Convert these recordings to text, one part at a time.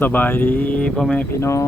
สบายดีพ่อแม่พี่น้อ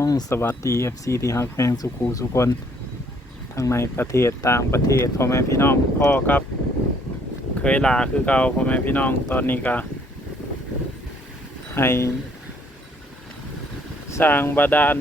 ง สวัสดีเอฟซีที่ฮักแพงสุขูสุคนทั้งในประเทศต่างประเทศพ่อแม่พี่น้องพ่อครับเคยลาคือเก่าพ่อแม่พี่น้องตอนนี้ก็ให้สร้างบาดาล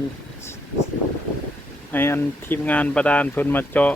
ให้อันทีมงานบาดาลเพิ่นมาเจาะ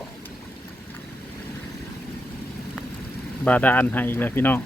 บาดาลให้แล้วพี่น้อง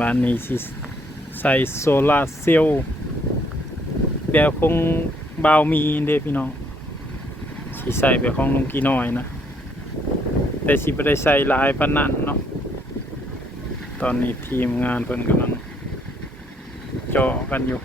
บ้านนี้สิ ใส่โซลาเซลล์แบบคงบาวมีเด้พี่น้องสิใส่แบบของลุงกี่น้อยนะ แต่สิบ่ได้ใส่ลายปนนั้นเนาะตอนนี้ทีมงานเพิ่นกำลังเจาะกันอยู่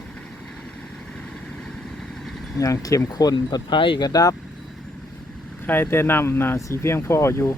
อย่างเข้มข้นปัดไพ่กระดับใครแต่นำนะสีเพียงพออยู่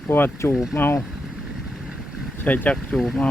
เพราะว่าจูบเอา ใช้จักจูบเอา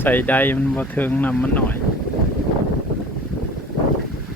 ใส่ใดมันบ่เทิงนำมันหน่อย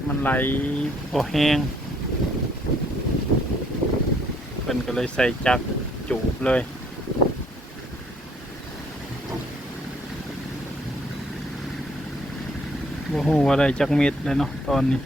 มันไหลบ่แห้งเพิ่นก็เลยใส่จักจูบเลยบ่ฮู้ว่าได้จักเม็ดเลยเนาะตอนนี้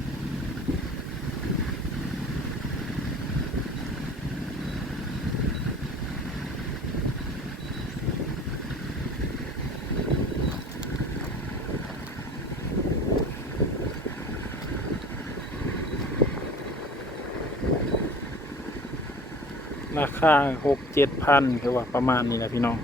ราคาหกเจ็ดพันคือว่าประมาณนี้แหละพี่น้อง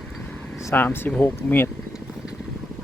สามสิบหกเมตร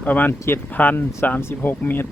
ประมาณเจ็ดพันสามสิบหกเมตร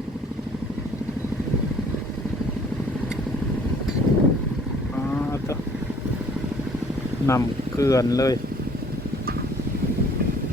อ๋อตัวนำเกลือนเลย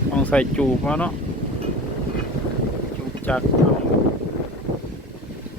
ต้องใส่จูบมาเนาะจูบจักเอา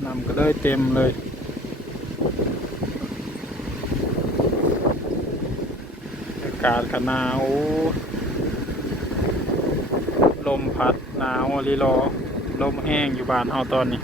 นำก็เลยเต็มเลยากาศก็หนาว ลมพัดหนาวลีรอ ลมแห้งอยู่บ้านเฮาตอนนี้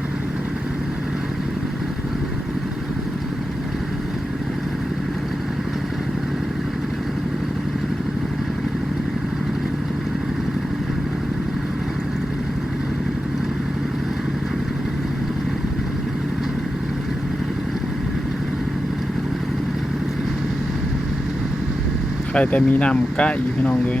รแต่มีน้ำกะอีพี่น้องเลย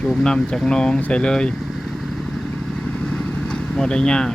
จูบน้ำจากน้องใส่เลยบ่ได้ยาก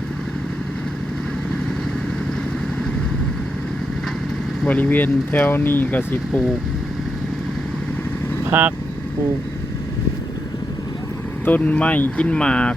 บริเวณแถวนี้ก็สิปลูกพักปลูกต้นไม้กินหมาก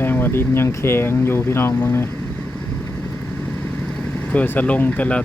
แส ดินยังแข็งอยู่พี่น้องมึงเลยเพื่อสลงแต่ละ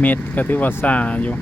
เม็ดก็ถือว่าซาอยู่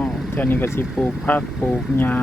อ ถวนี้ก็สิปลูกผักปลูกหญ้า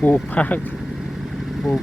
ปลูกผักปลูก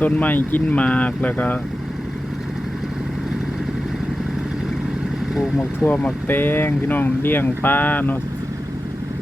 ต้นไม้กินหมากแล้วก็ปลูกหมกทั่วหมกแตงพี่น้องเลี้ยงปลาเนาะ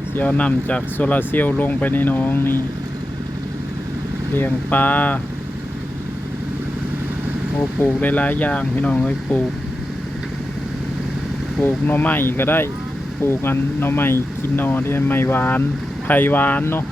เสียวนำจากโซลาเซลล์ลงไปในน้องนี่เลี้ยงปลาโอ้ปลูกได้หลายอย่างพี่น้องเอ้ยปลูกปลูกหน่อไม้ก็ได้ ปลูกอันหน่อไม้กินนอที่ไม้หวานไผ่หวานเนาะ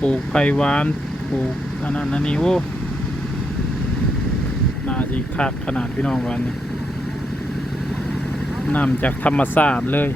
ปลูกไผ่หวานปลูกอันนั้นอันนี้โอ้น่าสิคักขนาดพี่น้องวันนี้นำจากธรรมชาติเลย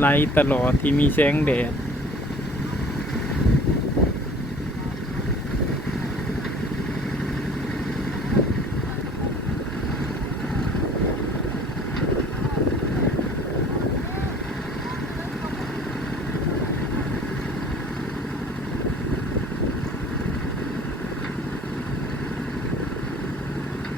ไล่ตลอดที่มีแสงแดด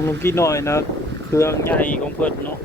ของลุงกี้น้อยนะเครื่องใหญ่ของเพิ่นเนาะ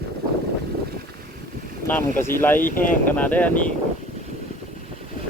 น้ำกับสีไหลแห้งขนาดได้อันนี้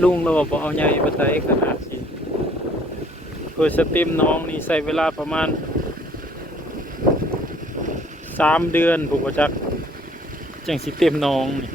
ลุงเราบอกเอาใหญ่มาใส่ขนาดสิเพื่อสเต็มน้องนี่ใส่เวลาประมาณสามเดือนผมก็จักจังสิเต็มน้องนี่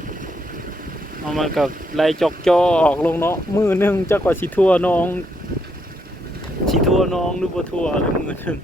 เอามันกับไหลจอกจอออกลงเนาะมือหนึ่งจักว่าสิทั่วน้องสิทั่วน้องหรือบ่ทั่วหรือมือหนึ่ง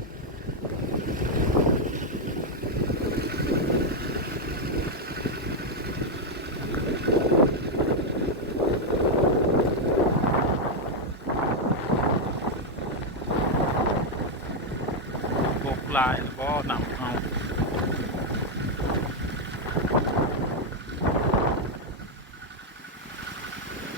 ลายแล้วก็นำเอา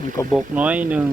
มันก็บกน้อยหนึ่ง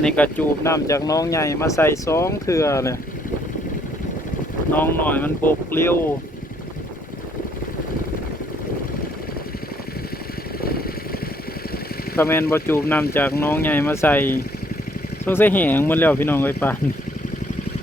นนี้ก็จูบน้ำจากน้องใหญ่มาใส่สองเถื่อเลยน้องหน่อยมันบกเลี้ยวคอมเมนบอจูบนำจากน้องใหญ่มาใส่สงสัยแหงหมดแล้วพี่น้องไอ้ปาน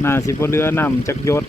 น่าสิบเรือนำจากยศ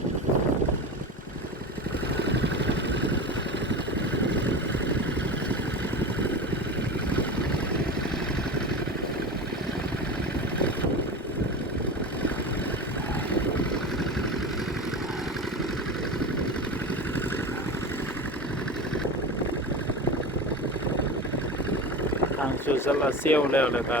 ทางสุสลาเซียวแล้วเลยก็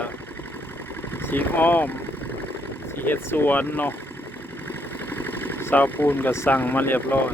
สีอ้อม สีเฮ็ดสวนเนาะสาวปูนก็สั่งมาเรียบร้อย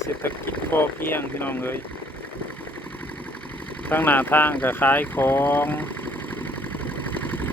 เศรษฐกิจพอเพียงพี่น้องเลยทั้งหน้าทางก็ขายของ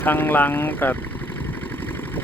ทั้งหลังก็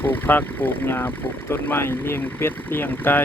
ปลูกผักปลูกหญ้าปลูกต้นไม้เลี้ยงเป็ดเลี้ยงไก่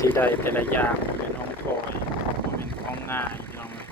สีได้แต่ละอย่างเป็นน้องพลอยบ่เป็นของง่ายพี่น้องเลย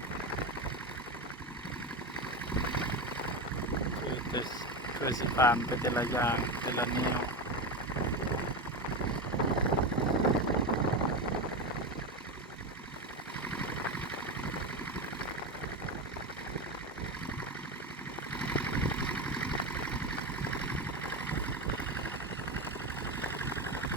คือแต่เพื่อสิผ่านไปแต่ละอย่างแต่ละแนว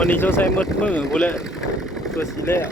วันนี้ต้องใช้มืดมือกูเลยเพื่อสีแล้ว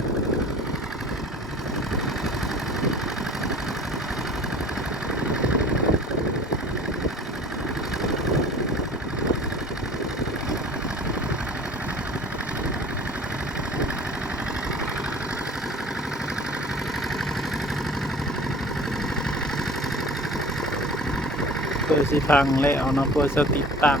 เพื่อสีทางแล้วเนาะเพื่อสติตั้ง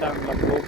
ตั้งระบบ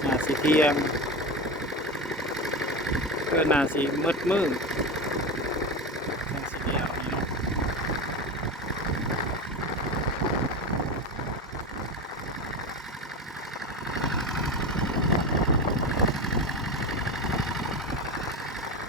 หนาสีเทียงเพื่อหนาสีมืดมืดหนาสีเดียวนี่เนาะ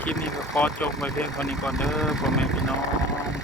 คลิปนี้ก็ขอจบไว้เพียงเท่านี้ก่อนเด้อพ่อแม่พี่น้อง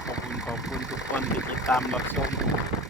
คนที่ติดตามรับชม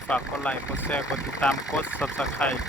ฝากกดไลค์กดแชร์กดติดตามกด subscribe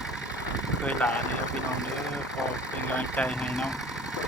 เคยหลาเนี่ยพี่น้องเด้อขอเป็นกำลังใจให้น้อง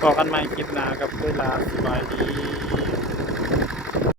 พอกันใหม่คลิปหน้ากับเคยหลาสบายดี